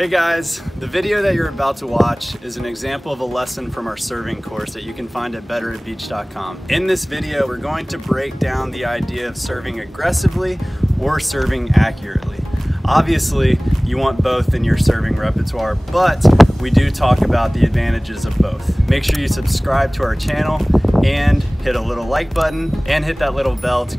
Hey guys, the video that you're about to watch is an example of a lesson from our serving course that you can find at betteratbeach.com. In this video, we're going to break down the idea of serving aggressively or serving accurately. Obviously, you want both in your serving repertoire, but we do talk about the advantages of both. Make sure you subscribe to our channel and hit a little like button and hit that little bell to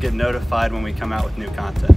get notified when we come out with new content.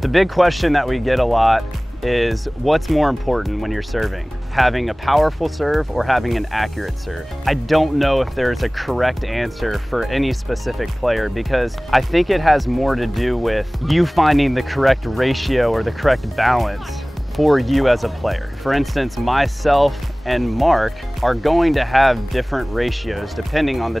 The big question that we get a lot is what's more important when you're serving? Having a powerful serve or having an accurate serve? I don't know if there's a correct answer for any specific player because I think it has more to do with you finding the correct ratio or the correct balance for you as a player. For instance, myself and Mark are going to have different ratios depending on the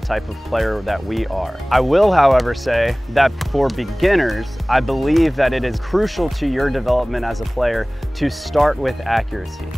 type of player that we are. I will, however, say that for beginners, I believe that it is crucial to your development as a player to start with accuracy.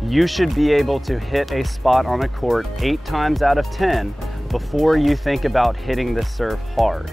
You should be able to hit a spot on a court eight times out of 10 before you think about hitting the serve hard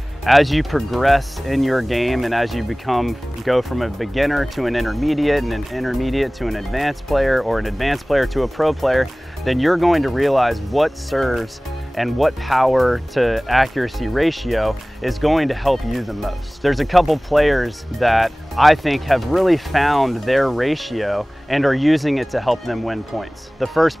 as you progress in your game and as you become go from a beginner to an intermediate and an intermediate to an advanced player or an advanced player to a pro player then you're going to realize what serves and what power to accuracy ratio is going to help you the most. There's a couple players that I think have really found their ratio and are using it to help them win points. The first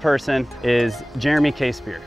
person is Jeremy Casebeer.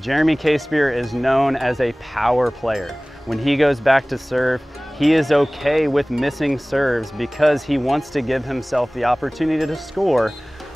Jeremy Casebeer is known as a power player. When he goes back to serve, he is okay with missing serves because he wants to give himself the opportunity to score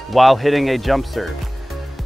while hitting a jump serve.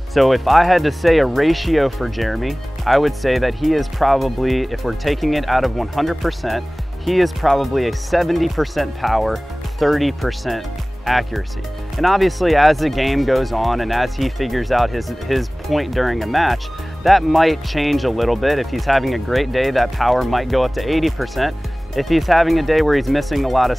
So if I had to say a ratio for Jeremy, I would say that he is probably, if we're taking it out of 100%, he is probably a 70% power, 30% accuracy. And obviously as the game goes on and as he figures out his, his point during a match, that might change a little bit. If he's having a great day, that power might go up to 80%. If he's having a day where he's missing a lot of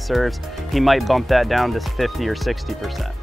serves, he might bump that down to 50 or 60%.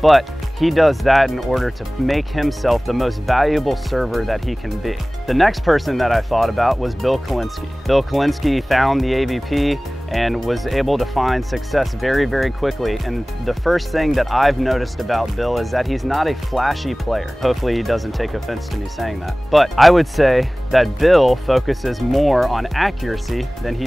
But he does that in order to make himself the most valuable server that he can be. The next person that I thought about was Bill Kolinske. Bill Kolinske found the AVP and was able to find success very, very quickly. And the first thing that I've noticed about Bill is that he's not a flashy player. Hopefully he doesn't take offense to me saying that. But I would say that Bill focuses more on accuracy than he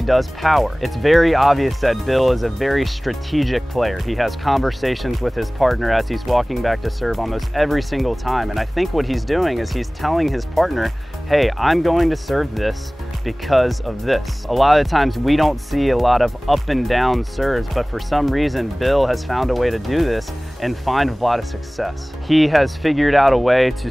does power. It's very obvious that Bill is a very strategic player. He has conversations with his partner as he's walking back to serve almost every single time. And I think what he's doing is he's telling his partner, hey, I'm going to serve this because of this. A lot of times we don't see a lot of up and down serves, but for some reason, Bill has found a way to do this and find a lot of success. He has figured out a way to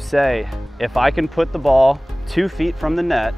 say, if I can put the ball two feet from the net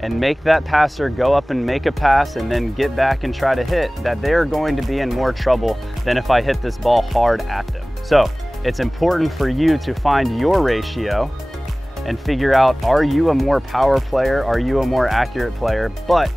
and make that passer go up and make a pass and then get back and try to hit, that they're going to be in more trouble than if I hit this ball hard at them. So it's important for you to find your ratio and figure out, are you a more power player? Are you a more accurate player? But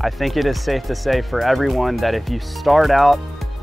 I think it is safe to say for everyone that if you start out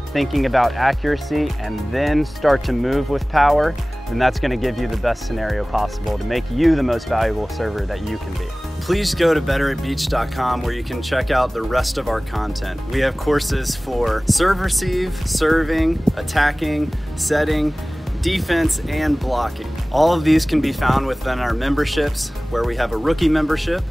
thinking about accuracy and then start to move with power, then that's gonna give you the best scenario possible to make you the most valuable server that you can be. Please go to betteratbeach.com where you can check out the rest of our content. We have courses for serve receive, serving, attacking, setting, defense, and blocking. All of these can be found within our memberships where we have a rookie membership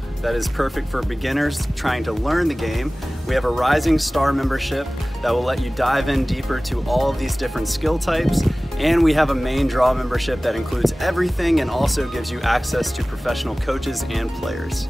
that is perfect for beginners trying to learn the game. We have a Rising Star membership that will let you dive in deeper to all of these different skill types. And we have a main draw membership that includes everything and also gives you access to professional coaches and players.